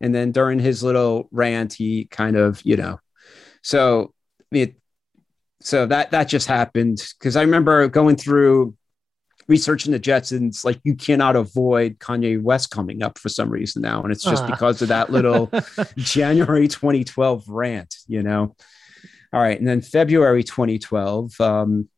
and then during his little rant, he kind of you know, so I mean, so that that just happened because I remember going through researching the Jetsons. Like you cannot avoid Kanye West coming up for some reason now, and it's just Ah. because of that little January 2012 rant, you know. All right, and then February 2012, um,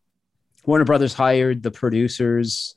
Warner Brothers hired the producers.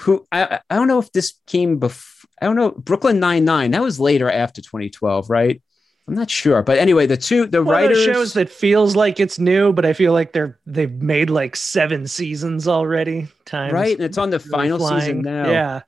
Who I, I don't know if this came before. I don't know Brooklyn Nine Nine. That was later after 2012, right? I'm not sure, but anyway, the two the One writers shows that feels like it's new, but I feel like they're they've made like seven seasons already. Times right, and it's on the final season now. Yeah,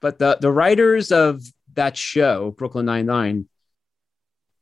but the the writers of that show, Brooklyn Nine Nine,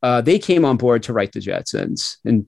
uh, they came on board to write the Jetsons in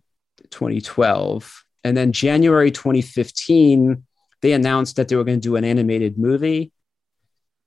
2012, and then January 2015, they announced that they were going to do an animated movie,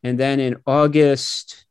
and then in August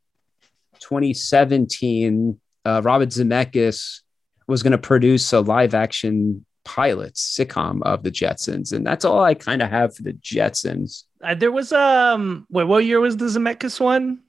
2017, uh, Robert Zemeckis was going to produce a live action pilot sitcom of the Jetsons, and that's all I kind of have for the Jetsons. Uh, there was um. Wait, what year was the Zemeckis one?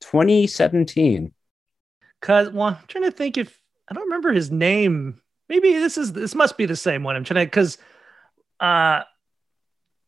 2017. Cause well, I'm trying to think if I don't remember his name. Maybe this is this must be the same one. I'm trying to because uh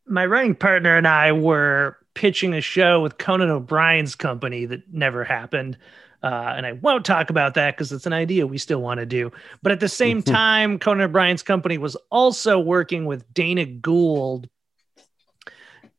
my writing partner and I were pitching a show with Conan O'Brien's company that never happened. Uh, and I won't talk about that because it's an idea we still want to do. But at the same time, Conan O'Brien's company was also working with Dana Gould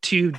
to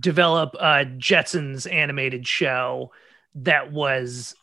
develop a Jetsons animated show that was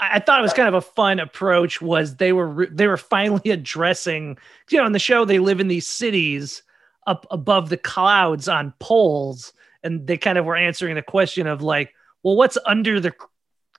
I thought it was kind of a fun approach was they were re- they were finally addressing you know in the show they live in these cities up above the clouds on poles and they kind of were answering the question of like well what's under the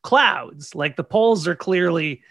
clouds? Like the poles are clearly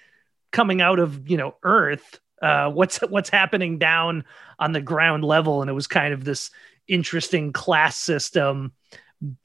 coming out of you know earth. Uh what's what's happening down on the ground level? And it was kind of this interesting class system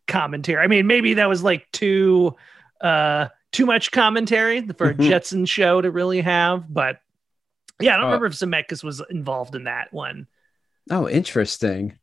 commentary. I mean maybe that was like too uh too much commentary for a Mhm. jetson show to really have but yeah i don't Uh, remember if zemeckis was involved in that one Oh, interesting.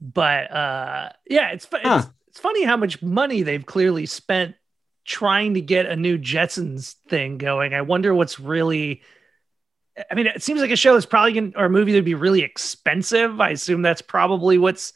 but uh yeah it's, fu- Huh. it's it's funny how much money they've clearly spent trying to get a new jetsons thing going i wonder what's really i mean it seems like a show that's probably going or a movie that'd be really expensive i assume that's probably what's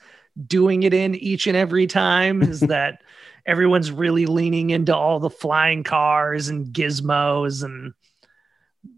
doing it in each and every time is that everyone's really leaning into all the flying cars and gizmos and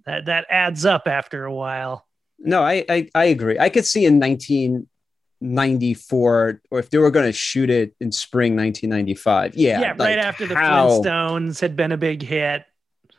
that that adds up after a while No, I, I I agree. I could see in 1994, or if they were going to shoot it in spring 1995. Yeah, yeah, right like, after the how- flintstones had been a big hit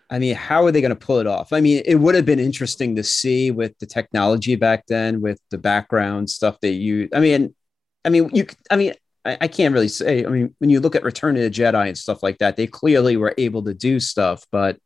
I mean, how are they going to pull it off? I mean, it would have been interesting to see with the technology back then, with the background stuff they use. I mean, I mean, you. I mean, I, I can't really say. I mean, when you look at Return of the Jedi and stuff like that, they clearly were able to do stuff, but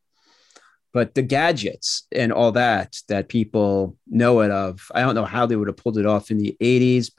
but the gadgets and all that that people know it of, I don't know how they would have pulled it off in the 80s.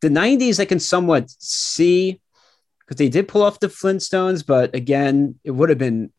The 90s, I can somewhat see because they did pull off the Flintstones, but again, it would have been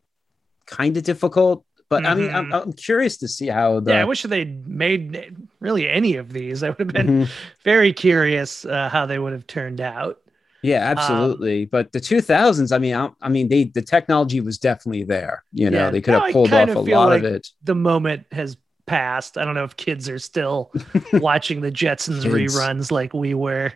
kind of difficult. But I mean, I'm, Mhm. I'm curious to see how the yeah, I wish they'd made really any of these. I would have been Mhm. very curious uh, how they would have turned out. Yeah, absolutely. but the 2000s, I mean, I, I mean, they the technology was definitely there. You know, Yeah, they could have pulled off kind a lot like of it. The moment has passed. I don't know if kids are still watching the Jetsons reruns like we were.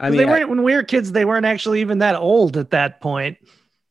I mean, I- weren't when we were kids. They weren't actually even that old at that point.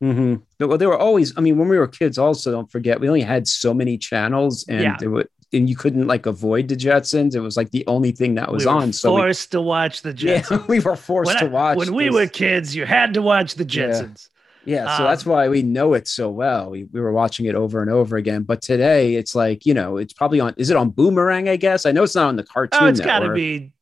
Mhm. But well, they were always. I mean, when we were kids, also don't forget we only had so many channels, and Yeah. they would, and you couldn't like avoid the Jetsons. It was like the only thing that was we were on. So we, forced to watch the yeah, Jetsons. we were forced when to watch. when we this. were kids, you had to watch the Yeah. Jetsons. Yeah, so Um, that's why we know it so well. We, we were watching it over and over again. But today, it's like you know, it's probably on. Is it on Boomerang? I guess I know it's not on the cartoon. Oh, it's got to be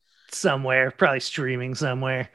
somewhere, probably streaming somewhere.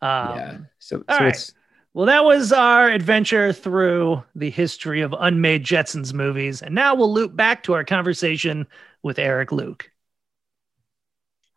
Um, yeah. So, so right. it's Well, that was our adventure through the history of unmade Jetsons movies. And now we'll loop back to our conversation with Eric Luke.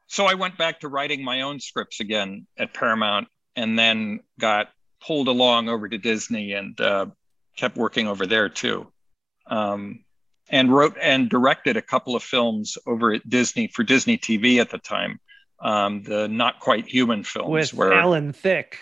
So I went back to writing my own scripts again at Paramount, and then got pulled along over to Disney and uh, kept working over there too. Um, and wrote and directed a couple of films over at Disney for Disney TV at the time. Um, the Not Quite Human films, with where Alan Thicke.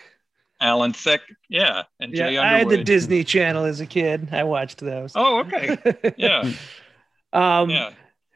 Alan Thicke, yeah, and Yeah, Jay I had the Disney Channel as a kid. I watched those. Oh, okay, yeah, um, yeah.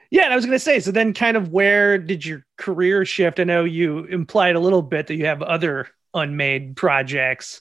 Yeah, and I was going to say, so then kind of where did your career shift? I know you implied a little bit that you have other unmade projects.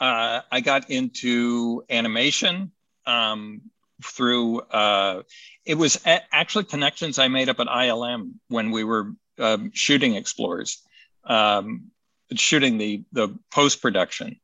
uh, I got into animation um, through uh, it was a- actually connections I made up at ILM when we were um, shooting Explorers, um, shooting the the post production,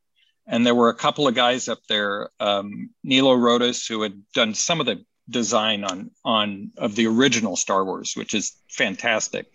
and there were a couple of guys up there, um, Nilo Rodis, who had done some of the design on on of the original Star Wars, which is fantastic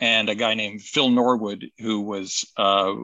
and a guy named Phil Norwood who was, uh,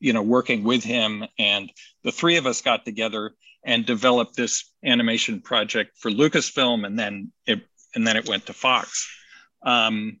you know, working with him, and the three of us got together and developed this animation project for Lucasfilm, and then it and then it went to Fox. Um,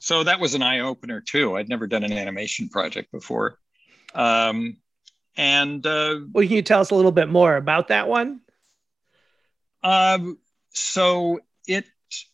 so that was an eye opener too. I'd never done an animation project before, um, and uh, Well, can you tell us a little bit more about that one? um, so it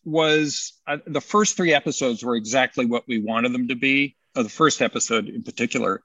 was uh, the first three episodes were exactly what we wanted them to be, the first episode in particular.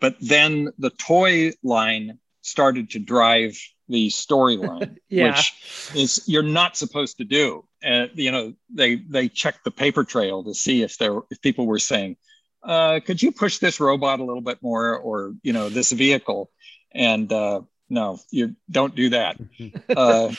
But then the toy line started to drive the storyline, Yeah. which is you're not supposed to do. And you know, they they checked the paper trail to see if there if people were saying, uh, "Could you push this robot a little bit more?" or you know, this vehicle, and uh, no, you don't do that. Uh,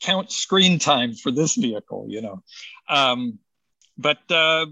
count screen time for this vehicle, you know. Um, but uh,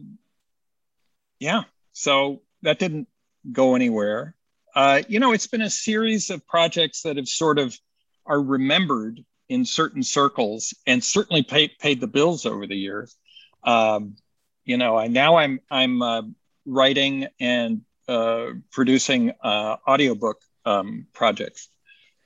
yeah, so that didn't go anywhere. Uh, you know, it's been a series of projects that have sort of are remembered in certain circles and certainly paid paid the bills over the years. Um, you know, I now I'm I'm uh, writing and uh, producing uh, audiobook um, projects.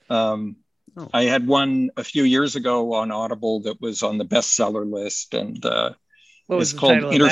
Um, Oh. I had one a few years ago on Audible that was on the bestseller list, and uh, What was It's called Inter-?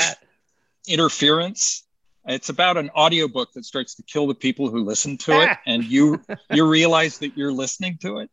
Interference. It's about an audiobook that starts to kill the people who listen to it, Ah. and you you realize that you're listening to it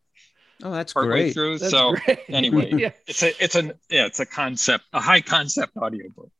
oh, that's partway great. through. That's so great. anyway, yeah. it's a it's an yeah it's a concept a high concept audiobook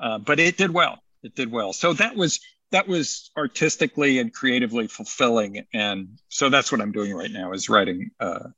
uh, but it did well it did well so that was that was artistically and creatively fulfilling and so that's what i'm doing right now is writing uh,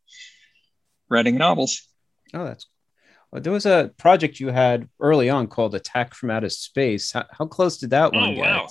writing novels Oh, that's. There was a project you had early on called Attack from Outer Space. How, how close did that one Oh, get? wow.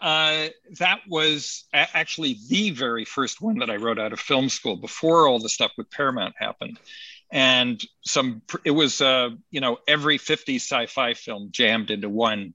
uh, that was a- actually the very first one that i wrote out of film school before all the stuff with paramount happened and some it was uh, you know every 50 sci-fi film jammed into one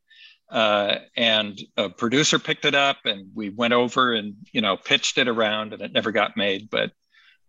uh, and a producer picked it up and we went over and you know pitched it around and it never got made but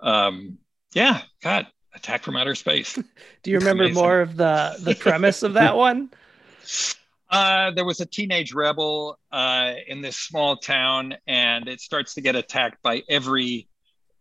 um, yeah god attack from outer space Do you remember more of the the premise of that one? Uh, there was a teenage rebel uh, in this small town, and it starts to get attacked by every,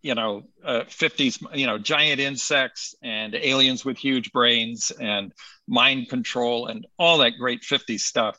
you know, uh, 50s, you know, giant insects and aliens with huge brains and mind control and all that great 50s stuff.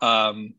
Um,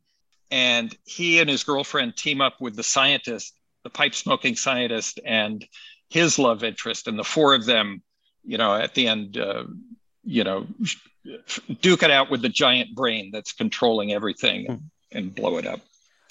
and he and his girlfriend team up with the scientist, the pipe smoking scientist, and his love interest, and the four of them, you know, at the end, uh, you know, duke it out with the giant brain that's controlling everything and blow it up.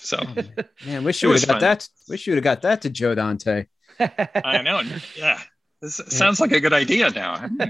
So Man, wish you would was have got fun. that. Wish you would have got that to Joe Dante. I know. Yeah. This sounds like a good idea now. Hmm.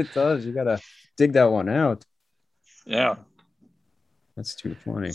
It does. You gotta dig that one out. Yeah. That's too funny.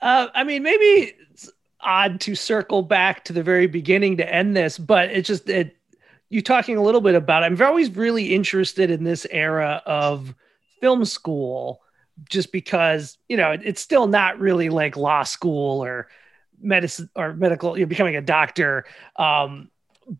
Uh, I mean, maybe it's odd to circle back to the very beginning to end this, but it's just it. You talking a little bit about. I'm always really interested in this era of film school, just because you know it's still not really like law school or medicine or medical. You're becoming a doctor, um,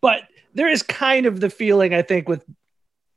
but there is kind of the feeling I think with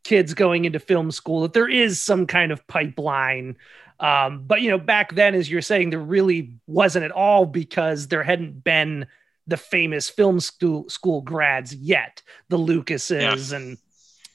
kids going into film school that there is some kind of pipeline um, but you know back then as you're saying there really wasn't at all because there hadn't been the famous film school school grads yet the lucases Yeah. and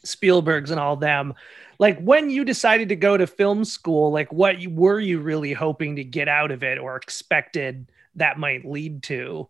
spielbergs and all them. Like when you decided to go to film school like what you, were you really hoping to get out of it or expected that might lead to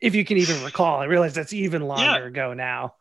if you can even recall? I realize that's even longer Yeah. ago now.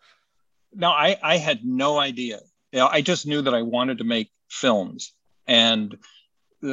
No i i had no idea. You know, i just knew that i wanted to make films. And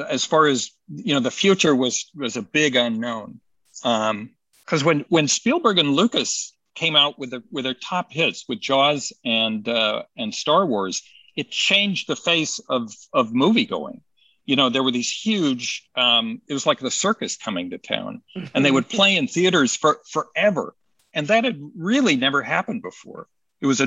as far as you know the future was was a big unknown. Um because when when spielberg and lucas came out with the, with their top hits with jaws and uh and star wars it changed the face of of movie going you know there were these huge um it was like the circus coming to town and they would play in theaters for forever. And that had really never happened before. It was a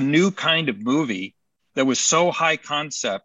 new kind of movie that was so high concept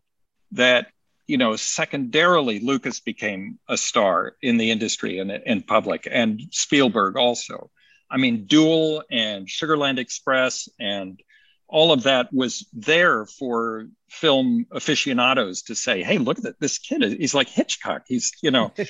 that you know secondarily lucas became a star in the industry and in public and spielberg also. I mean duel and sugarland express and all of that was there for film aficionados to say hey look at this kid he's like hitchcock. He's you know.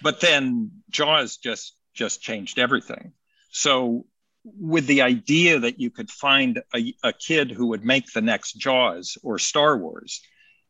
But then jaws just just changed everything. So with the idea that you could find a, a kid who would make the next jaws or star wars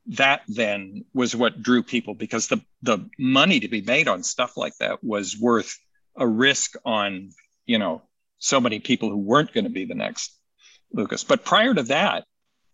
that then was what drew people because the the money to be made on stuff like that was worth a risk on you know so many people who weren't going to be the next lucas. But prior to that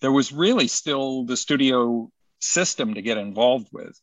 there was really still the studio system to get involved with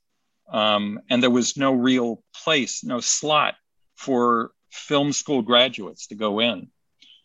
um, and there was no real place no slot for film school graduates to go in.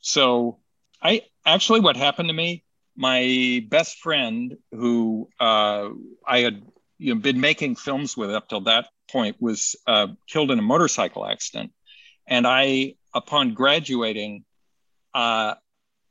So i actually what happened to me my best friend who uh, i had you know, been making films with up till that point was uh, killed in a motorcycle accident. And i upon graduating uh,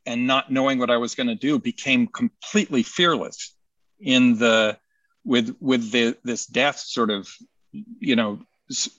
and not knowing what i was going to do became completely fearless in the with with the this death sort of you know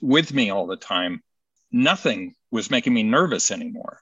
with me all the time. Nothing was making me nervous anymore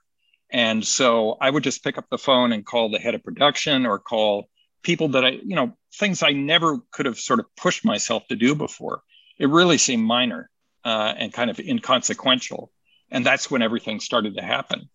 and so i would just pick up the phone and call the head of production or call people that i you know things i never could have sort of pushed myself to do before. It really seemed minor uh, and kind of inconsequential. And that's when everything started to happen.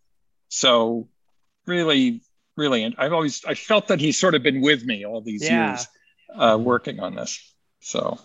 So really really and i've always i felt that he's sort of been with me all these Yeah. years uh, working on this. So.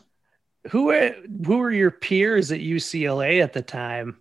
Who were who were your peers at ucla at the time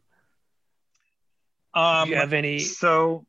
um do you have any so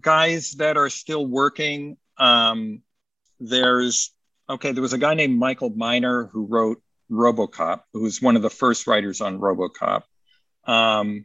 guys that are still working um there's okay there was a guy named michael miner who wrote robocop who was one of the first writers on robocop um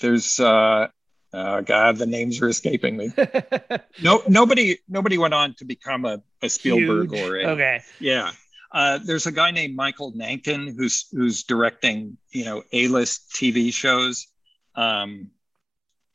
there's uh uh, God, the names are escaping me. No, nobody, nobody went on to become a, a Spielberg Huge. or a, okay yeah. Uh, there's a guy named Michael Nankin who's who's directing, you know, A-list TV shows. Um,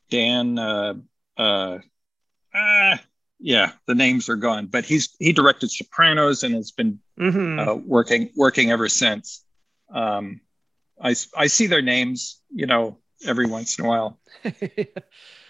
Dan, uh, uh, ah, yeah, the names are gone, but he's he directed Sopranos and has been Mhm. uh, working working ever since. Um, I I see their names, you know, every once in a while.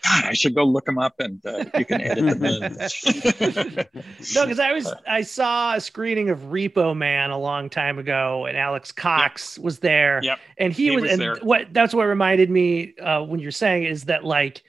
God, I should go look them up and uh, you can edit them in. no, because I was I saw a screening of Repo Man a long time ago, and Alex Cox was there, Yep. and he, He was, was and there. what that's what reminded me uh, when you're saying is that like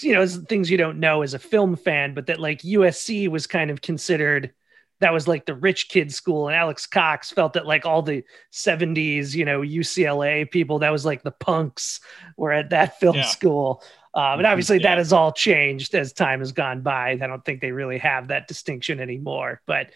you know things you don't know as a film fan, but that like USC was kind of considered that was like the rich kid school, and Alex Cox felt that like all the 70s you know UCLA people that was like the punks were at that film Yeah. school. Um, and obviously that has all changed as time has gone by. I don't think they really have that distinction anymore. But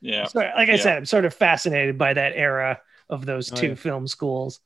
yeah. so, like I Yeah. said, I'm sort of fascinated by that era of those Oh, two yeah. film schools.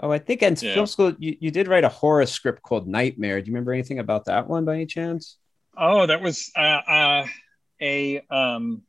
Oh, I think in Yeah. film school you, you did write a horror script called Nightmare. Do you remember anything about that one by any chance? Oh, that was uh, uh, a. Um,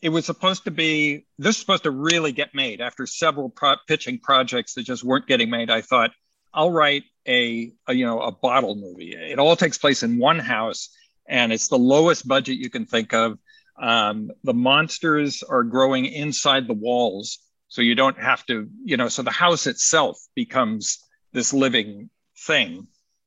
it was supposed to be. This was supposed to really get made after several pro- pitching projects that just weren't getting made. I thought I'll write a, a you know a bottle movie. It all takes place in one house, and it's the lowest budget you can think of. Um, the monsters are growing inside the walls, so you don't have to. You know, so the house itself becomes this living thing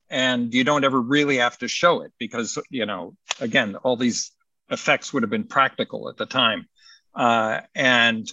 and you don't ever really have to show it because you know again all these effects would have been practical at the time. Uh, and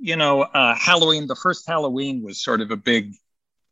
you know, uh, Halloween, the first Halloween was sort of a big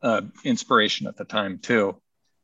uh, inspiration at the time too.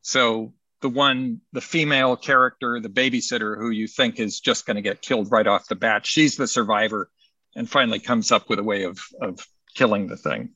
So the one, the female character, the babysitter, who you think is just going to get killed right off the bat, she's the survivor, and finally comes up with a way of of killing the thing.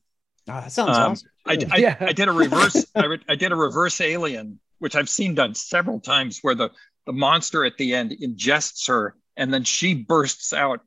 Oh, that sounds Um, awesome. I, I, Yeah. I did a reverse. I, re- I did a reverse alien, which I've seen done several times, where the the monster at the end ingests her, and then she bursts out,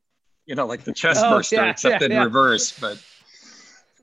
you know, like the chest Oh, burster, yeah, except yeah, in reverse. But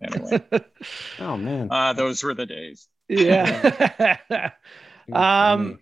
anyway, Oh man. uh, those were the days. yeah. Um, funny.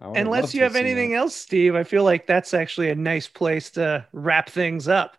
I would Unless you have anything that. else, Steve, I feel like that's actually a nice place to wrap things up.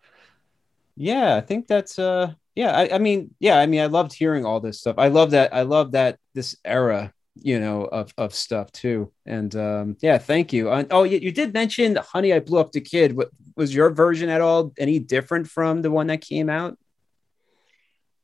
Yeah, I think that's uh yeah, I, I mean, yeah, I mean, I loved hearing all this stuff. I love that I love that this era, you know, of of stuff too. And um yeah, thank you. And, oh, you, you did mention Honey, I Blew Up the Kid. What was your version at all any different from the one that came out?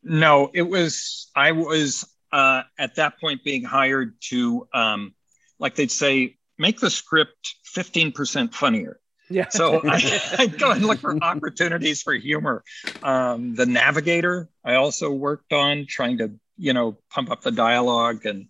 No, it was I was uh, at that point being hired to, um, like they'd say, make the script fifteen percent funnier. Yeah. So I, I'd go and look for opportunities for humor. Um, the Navigator, I also worked on trying to, you know, pump up the dialogue and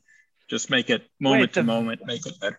just make it moment the- to moment, make it better.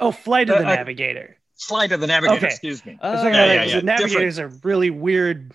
oh, Flight of the Uh, I- Navigator. Slide of the Navigator, Okay. excuse me. I Oh, yeah, yeah, yeah. The Navigator is a really weird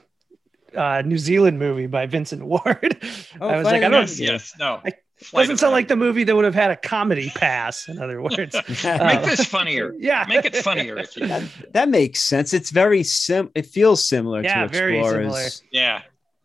uh, New Zealand movie by Vincent Ward. Oh, I was like, I the don't. Yes, yes, no. I- Doesn't sound the like the movie that would have had a comedy pass. In other words, Navigator. Uh, Make this funnier. yeah, Make it funnier if you that, that makes sense. It's very sim it feels similar Yeah, to very Explorers. Yeah,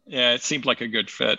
yeah, it seemed like a good fit,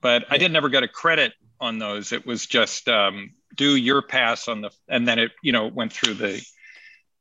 but I didn't ever get a credit on those. It was just um, do your pass on the, and then it, you know, went through the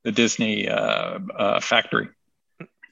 the Disney uh, uh, factory.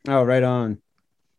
Oh, right on.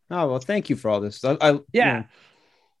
Oh well, thank you for all this. I, I you Yeah. know,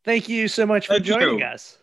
Thank you so much for Thank you. joining us.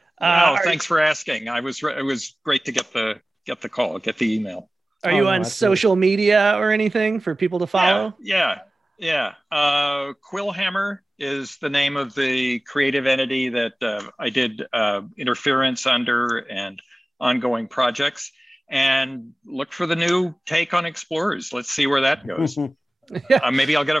oh, are- thanks for asking. I was, re- it was great to get the get the call, get the email. Are Oh, you on absolutely. social media or anything for people to follow? Yeah, yeah. yeah. Uh, Quillhammer is the name of the creative entity that uh, I did uh, interference under and ongoing projects. And look for the new take on Explorers. Let's see where that goes. uh, maybe I'll get a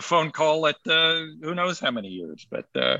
phone call at uh, who knows how many years, but uh,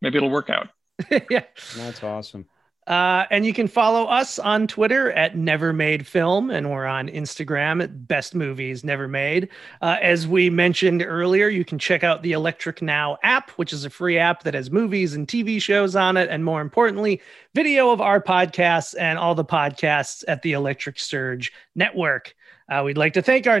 maybe it'll work out. yeah. That's awesome. Uh, and you can follow us on Twitter at Never Made Film, and we're on Instagram at Best Movies Never Made. Uh, as we mentioned earlier, you can check out the Electric Now app, which is a free app that has movies and TV shows on it, and more importantly, video of our podcasts and all the podcasts at the Electric Surge Network. Uh, we'd like to thank our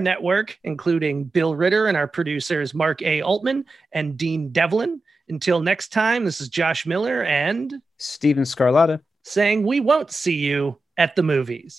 network, including Bill Ritter and our producers Mark A. Altman and Dean Devlin. Until next time, this is Josh Miller and Steven Scarlatta. saying we won't see you at the movies.